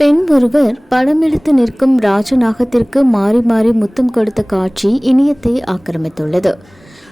பெண் ஒருவர் படமெடுத்து நிற்கும் ராஜநாகத்திற்கு மாறி மாறி முத்தம் கொடுத்த காட்சி இணையத்தை ஆக்கிரமித்துள்ளது.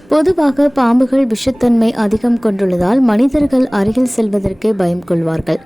பொதுவாக பாம்புகள் விஷத்தன்மை அதிகம் கொண்டுள்ளதால் மனிதர்கள் அருகில் செல்வதற்கே பயம் கொள்வார்கள்.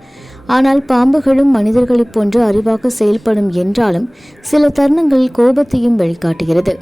ஆனால் பாம்புகளும் மனிதர்களைப் போன்று அறிவாக செயல்படும் என்றாலும் சில தருணங்களில் கோபத்தையும் வெளிக்காட்டுகிறது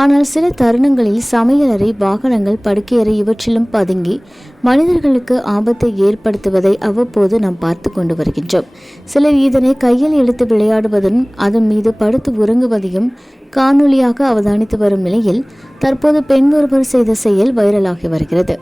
ஆனால் சில தருணங்களில் சமையலறை வாகனங்கள் படுக்கையறை இவற்றிலும் பதுங்கி மனிதர்களுக்கு ஆபத்தை ஏற்படுத்துவதை அவ்வப்போது நாம் பார்த்து கொண்டு வருகின்றோம். சிலர் இதனை கையில் எடுத்து விளையாடுவதும் அதன் மீது படுத்து உறங்குவதையும் காணொளியாக அவதானித்து வரும் நிலையில் தற்போது பெண் ஒருவர் செய்த செயல் வைரலாகி வருகிறது.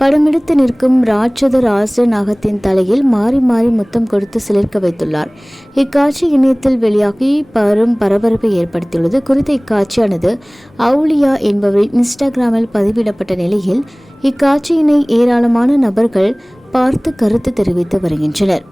படமெடுத்து நிற்கும் ராட்சத ராச நாகத்தின் தலையில் மாறி மாறி முத்தம் கொடுத்து சிலிர்க்க வைத்துள்ளார். இக்காட்சி இணையத்தில் வெளியாகி பெரும் பரபரப்பை ஏற்படுத்தியுள்ளது. குறித்த இக்காட்சியானது அவுலியா என்பவரின் இன்ஸ்டாகிராமில் பதிவிடப்பட்ட நிலையில் இக்காட்சியினை ஏராளமான நபர்கள் பார்த்து கருத்து தெரிவித்து வருகின்றனர்.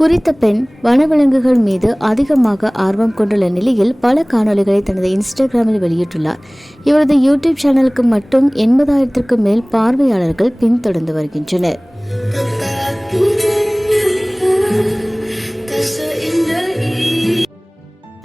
குறித்த பெண் வனவிலங்குகள் மீது அதிகமாக ஆர்வம் கொண்டுள்ள நிலையில் பல காணொளிகளை தனது இன்ஸ்டாகிராமில் வெளியிட்டுள்ளார். இவரது யூடியூப் சேனலுக்கு மட்டும் எண்பதாயிரத்திற்கும் மேல் பார்வையாளர்கள் பின்தொடர்ந்து வருகின்றனர்.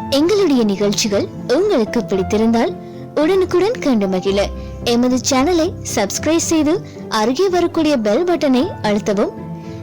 எங்களுடைய நிகழ்ச்சிகள் உங்களுக்கு பிடித்திருந்தால் உடனுக்குடன் கண்டு மகிழ. எமது சேனலை சப்ஸ்கிரைப் செய்து அருகே வரக்கூடிய பெல் பட்டனை அழுத்தவும்